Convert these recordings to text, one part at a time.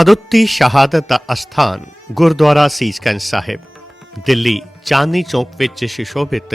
ਅਦੁੱਤੀ ਸ਼ਹਾਦਤ ਦਾ ਅਸਥਾਨ ਗੁਰਦੁਆਰਾ ਸੀਸਗੰਜ ਸਾਹਿਬ, ਦਿੱਲੀ, ਚਾਂਦਨੀ ਚੌਕ ਵਿੱਚ ਸ਼ਿਸ਼ੋਭਿਤ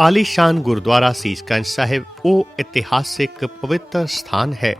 ਆਲੀਸ਼ਾਨ ਗੁਰਦੁਆਰਾ ਸੀਸਗੰਜ ਸਾਹਿਬ, ਉਹ ਇਤਿਹਾਸਿਕ ਪਵਿੱਤਰ ਸਥਾਨ ਹੈ,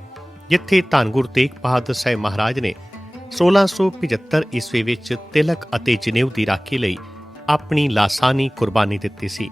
ਜਿੱਥੇ ਧੰਨ ਗੁਰੂ ਤੇਗ ਬਹਾਦਰ ਸਾਹਿਬ ਮਹਾਰਾਜ ਨੇ 1675 ਈਸਵੀ ਵਿੱਚ ਤਿਲਕ ਅਤੇ ਜਨੇਊ ਦੀ ਰਾਖੀ ਲਈ ਆਪਣੀ ਲਾਸਾਨੀ ਕੁਰਬਾਨੀ ਦਿੱਤੀ ਸੀ।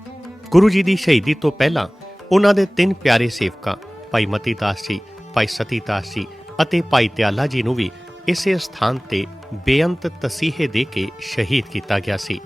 ਗੁਰੂ ਜੀ ਦੀ ਸ਼ਹੀਦੀ ਤੋਂ ਪਹਿਲਾਂ ਉਹਨਾਂ ਦੇ ਤਿੰਨ ਪਿਆਰੇ ਸੇਵਕਾਂ, ਭਾਈ ਮਤੀ ਦਾਸ ਜੀ, ਭਾਈ ਸਤੀ ਦਾਸ ਜੀ ਅਤੇ ਭਾਈ ਤਿਆਲਾ ਜੀ ਨੂੰ ਵੀ ਇਸੇ ਸਥਾਨ ਤੇ ਬੇਅੰਤ ਤਸੀਹੇ ਦੇ ਕੇ ਸ਼ਹੀਦ ਕੀਤਾ ਗਿਆ ਸੀ।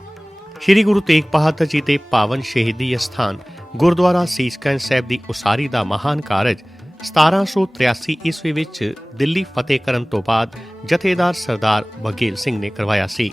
ਸ੍ਰੀ ਗੁਰੂ ਤੇਗ ਬਹਾਦਰ ਜੀ ਦੇ ਪਾਵਨ ਸ਼ਹੀਦੀ ਅਸਥਾਨ ਗੁਰਦੁਆਰਾ ਸੀਸਕੰਜ ਸਾਹਿਬ ਦੀ ਉਸਾਰੀ ਦਾ ਮਹਾਨ ਕਾਰਜ 1783 ਈਸਵੀ ਵਿੱਚ ਦਿੱਲੀ ਫਤਿਹ ਕਰਨ ਤੋਂ ਬਾਅਦ ਜਥੇਦਾਰ ਸਰਦਾਰ ਬਗੇਲ ਸਿੰਘ ਨੇ ਕਰਵਾਇਆ ਸੀ।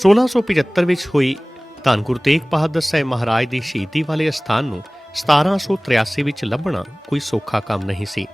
1675 ਵਿੱਚ ਹੋਈ ਧੰਨ ਗੁਰੂ ਤੇਗ ਬਹਾਦਰ ਸਾਹਿਬ ਮਹਾਰਾਜ ਦੀ ਸ਼ਹੀਦੀ ਵਾਲੇ ਅਸਥਾਨ ਨੂੰ 1783 ਵਿੱਚ ਲੱਭਣਾ ਕੋਈ ਸੌਖਾ ਕੰਮ ਨਹੀਂ ਸੀ।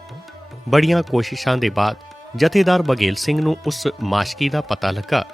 ਬੜੀਆਂ ਕੋਸ਼ਿਸ਼ਾਂ ਦੇ ਬਾਅਦ ਜਥੇਦਾਰ ਬਗੇਲ ਸਿੰਘ ਨੂੰ ਉਸ ਮਾਸ਼ਕੀ ਦਾ ਪਤਾ ਲੱਗਾ,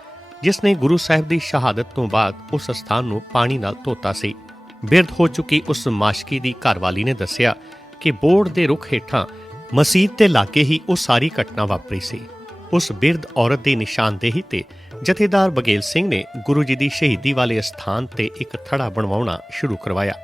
ਜਿਸ ਨੇ ਗੁਰੂ ਸਾਹਿਬ ਦੀ ਸ਼ਹਾਦਤ ਤੋਂ ਬਾਅਦ ਉਸ ਸਥਾਨ ਨੂੰ ਪਾਣੀ ਨਾਲ ਧੋਤਾ ਸੀ। ਬਿਰਧ ਹੋ ਚੁੱਕੀ ਉਸ ਮਾਸ਼ਕੀ ਦੀ ਘਰਵਾਲੀ ਨੇ ਦੱਸਿਆ ਕਿ ਬੋਰਡ ਦੇ ਰੁੱਖ ਹੇਠਾਂ ਮਸਜਿਦ ਤੇ ਲਾਗੇ ਹੀ ਉਹ ਸਾਰੀ ਘਟਨਾ ਵਾਪਰੀ ਸੀ। ਉਸ ਬਿਰਧ ਔਰਤ ਦੀ ਨਿਸ਼ਾਨਦੇਹੀ ਤੇ ਜਥੇਦਾਰ ਬਗੇਲ ਸਿੰਘ ਨੇ ਗੁਰੂ ਜੀ ਦੀ ਸ਼ਹੀਦੀ ਵਾਲੇ ਸਥਾਨ ਤੇ ਇੱਕ ਥੜਾ ਬਣਵਾਉਣਾ ਸ਼ੁਰੂ ਕਰਵਾਇਆ।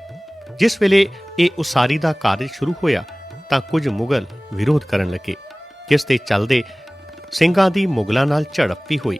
ਜਿਸ ਵੇਲੇ ਇਹ ਉਸਾਰੀ ਦਾ ਕਾਰਜ ਸ਼ੁਰੂ ਹੋਇਆ ਤਾਂ ਕੁਝ ਮੁਗਲ ਵਿਰੋਧ ਕਰਨ ਲੱਗੇ। ਜਿਸ ਦੇ ਚੱਲਦੇ ਸਿੰਘਾਂ ਦੀ ਮੁਗਲਾਂ ਨਾਲ ਝੜਪ ਵੀ ਹੋਈ।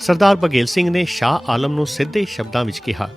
ਸਰਦਾਰ ਬਗੇਲ ਸਿੰਘ ਨੇ ਸ਼ਾਹ ਆਲਮ ਨੂੰ ਸਿੱਧੇ ਸ਼ਬਦਾਂ ਵਿੱਚ ਕਿਹਾ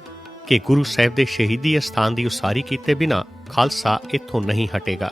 ਕਿ ਗੁਰੂ ਸਾਹਿਬ ਦੇ ਸ਼ਹੀਦੀ ਅਸਥਾਨ ਦੀ ਉਸਾਰੀ ਕੀਤੇ ਬਿਨਾ ਖਾਲਸਾ ਇੱਥੋਂ ਨਹੀਂ ਹਟੇਗਾ।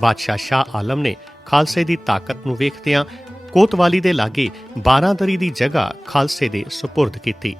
ਬਾਦਸ਼ਾਹ ਸ਼ਾਹ ਆਲਮ ਨੇ ਖਾਲਸੇ ਦੀ ਤਾਕਤ ਨੂੰ ਵੇਖਦਿਆਂ ਕੋਤਵਾਲੀ ਦੇ ਲਾਗੇ 12 ਦਰੀ ਦੀ ਜਗ੍ਹਾ ਖਾਲਸੇ ਦੇ ਸੁਪੁਰਦ ਕੀਤੀ,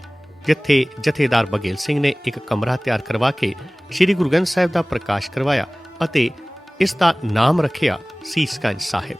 ਜਿੱਥੇ ਜਥੇਦਾਰ ਬਗੇਲ ਸਿੰਘ ਨੇ ਇੱਕ ਕਮਰਾ ਤਿਆਰ ਕਰਵਾ ਕੇ ਸ੍ਰੀ ਗੁਰੂ ਗ੍ਰੰਥ ਸਾਹਿਬ ਦਾ ਪ੍ਰਕਾਸ਼ ਕਰਵਾਇਆ ਅਤੇ ਇਸ ਦਾ ਨਾਮ ਰੱਖਿਆ ਸੀਸਗੰਜ ਸਾਹਿਬ।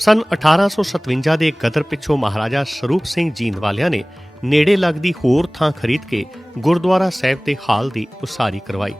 ਸਨ 1857 ਦੇ ਗਦਰ ਪਿੱਛੋਂ ਮਹਾਰਾਜਾ ਸਰੂਪ ਸਿੰਘ ਜੀਂਦ ਵਾਲਿਆਂ ਨੇ ਨੇੜੇ ਲੱਗਦੀ ਹੋਰ ਥਾਂ ਖਰੀਦ ਕੇ ਗੁਰਦੁਆਰਾ ਸਾਹਿਬ ਦੇ ਹਾਲ ਦੀ ਉਸਾਰੀ ਕਰਵਾਈ।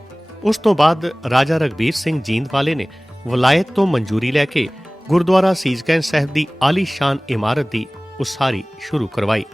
ਉਸ ਤੋਂ ਬਾਅਦ ਰਾਜਾ ਰਗਬੀਰ ਸਿੰਘ ਜੀਂਦ ਵਾਲੇ ਨੇ ਵਲਾਇਤ ਤੋਂ ਮਨਜ਼ੂਰੀ ਲੈ ਕੇ ਗੁਰਦੁਆਰਾ ਸੀਸਗੰਜ ਸਾਹਿਬ ਦੀ ਆਲੀਸ਼ਾਨ ਇਮਾਰਤ ਦੀ ਉਸਾਰੀ ਸ਼ੁਰੂ ਕਰਵਾਈ।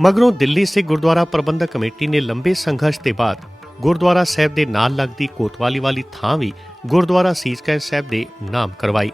ਮਗਰੋਂ ਦਿੱਲੀ ਸਿੱਖ ਗੁਰਦੁਆਰਾ ਪ੍ਰਬੰਧਕ ਕਮੇਟੀ ਨੇ ਲੰਬੇ ਸੰਘਰਸ਼ ਦੇ ਬਾਅਦ ਗੁਰਦੁਆਰਾ ਸਾਹਿਬ ਦੇ ਨਾਲ ਲੱਗਦੀ ਕੋਤਵਾਲੀ ਵਾਲੀ ਥਾਂ ਵੀ ਗੁਰਦੁਆਰਾ ਸੀਸਗੰਜ ਸਾਹਿਬ ਦੇ ਨਾਮ ਕਰਵਾਈ।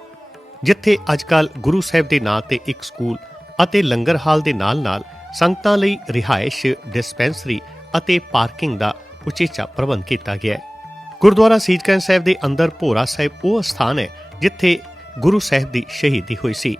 ਜਿੱਥੇ ਅੱਜਕੱਲ ਗੁਰੂ ਸਾਹਿਬ ਦੇ ਨਾਂ ਤੇ ਇੱਕ ਸਕੂਲ ਅਤੇ ਲੰਗਰ ਹਾਲ ਦੇ ਨਾਲ-ਨਾਲ ਸੰਗਤਾਂ ਲਈ ਰਿਹਾਇਸ਼, ਡਿਸਪੈਂਸਰੀ ਅਤੇ ਪਾਰਕਿੰਗ ਦਾ ਉਚੇਚਾ ਪ੍ਰਬੰਧ ਕੀਤਾ ਗਿਆ ਹੈ। ਗੁਰਦੁਆਰਾ ਸੀਤਗੰਜ ਸਾਹਿਬ ਦੇ ਅੰਦਰ ਭੋਰਾ ਸਾਹਿਬ ਉਹ ਸਥਾਨ ਹੈ ਜਿੱਥੇ ਗੁਰੂ ਸਾਹਿਬ ਦੀ ਸ਼ਹੀਦੀ ਹੋਈ ਸੀ।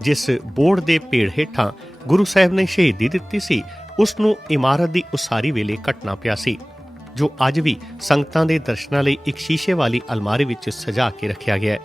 ਜਿਸ ਬੋਰਡ ਦੇ ਪੇੜ ਹੇਠਾਂ ਗੁਰੂ ਸਾਹਿਬ ਨੇ ਸ਼ਹੀਦੀ ਦਿੱਤੀ ਸੀ, ਉਸ ਨੂੰ ਇਮਾਰਤ ਦੀ ਉਸਾਰੀ ਵੇਲੇ ਕੱਟਣਾ ਪਿਆ ਸੀ, ਜੋ ਅੱਜ ਵੀ ਸੰਗਤਾਂ ਦੇ ਦਰਸ਼ਨਾਂ ਲਈ ਇੱਕ ਸ਼ੀਸ਼ੇ ਵਾਲੀ ਅਲਮਾਰੀ ਵਿੱਚ ਸਜਾ ਕੇ ਰੱਖਿਆ ਗਿਆ ਹੈ।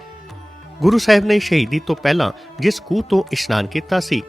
ਗੁਰੂ ਸਾਹਿਬ ਨੇ ਸ਼ਹੀਦੀ ਤੋਂ ਪਹਿਲਾਂ ਜਿਸ ਖੂਹ ਤੋਂ ਇਸ਼ਨਾਨ ਕੀਤਾ ਸੀ,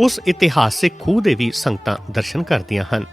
ਉਸ ਇਤਿਹਾਸਿਕ ਖੂਹ ਦੇ ਵੀ ਸੰਗਤਾਂ ਦਰਸ਼ਨ ਕਰਦੀਆਂ ਹਨ।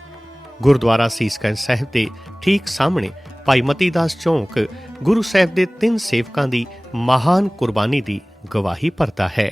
ਗੁਰਦੁਆਰਾ ਸੀਸਗੰਜ ਸਾਹਿਬ ਦੇ ਠੀਕ ਸਾਹਮਣੇ ਭਾਈ ਮਤੀ ਦਾਸ ਚੌਂਕ, ਗੁਰੂ ਸਾਹਿਬ ਦੇ ਤਿੰਨ ਸੇਵਕਾਂ ਦੀ ਮਹਾਨ ਕੁਰਬਾਨੀ ਦੀ ਗਵਾਹੀ ਭਰਦਾ ਹੈ।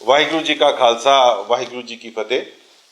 ਵਾਹਿਗੁਰੂ ਜੀ ਕਾ ਖਾਲਸਾ, ਵਾਹਿਗੁਰੂ ਜੀ ਕੀ ਫਤਿਹ।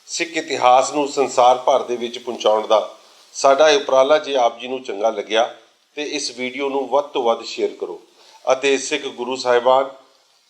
ਸਿੱਖ ਇਤਿਹਾਸ ਨੂੰ ਸੰਸਾਰ ਭਰ ਦੇ ਵਿੱਚ ਪਹੁੰਚਾਉਣ ਦਾ ਸਾਡਾ ਇਹ ਉਪਰਾਲਾ ਜੇ ਆਪ ਜੀ ਨੂੰ ਚੰਗਾ ਲੱਗਿਆ, ਤੇ ਇਸ ਵੀਡੀਓ ਨੂੰ ਵੱਧ ਤੋਂ ਵੱਧ ਸ਼ੇਅਰ ਕਰੋ। ਅਤੇ ਸਿੱਖ ਗੁਰੂ ਸਾਹਿਬਾਨ,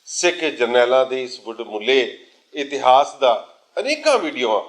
ਸਿੱਖ ਜਰਨੈਲਾਂ ਦੇ ਇਸ ਮੁੱਲੇ ਇਤਿਹਾਸ ਦਾ ਅਨੇਕਾਂ ਵੀਡੀਓਆਂ,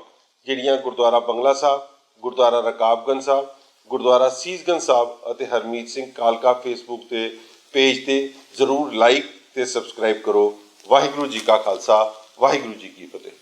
ਜਿਹੜੀਆਂ ਗੁਰਦੁਆਰਾ ਬੰਗਲਾ ਸਾਹਿਬ, ਗੁਰਦੁਆਰਾ ਰਕਾਬਗੰਜ ਸਾਹਿਬ, ਗੁਰਦੁਆਰਾ ਸੀਸਗੰਜ ਸਾਹਿਬ ਅਤੇ ਹਰਮੀਤ ਸਿੰਘ ਕਾਲਕਾ ਫੇਸਬੁੱਕ ਤੇ ਪੇਜ ਤੇ ਜ਼ਰੂਰ ਲਾਈਕ ਤੇ ਸਬਸਕ੍ਰਾਈਬ ਕਰੋ। ਵਾਹਿਗੁਰੂ ਜੀ ਕਾ ਖਾਲਸਾ, ਵਾਹਿਗੁਰੂ ਜੀ ਕੀ ਫਤਿਹ।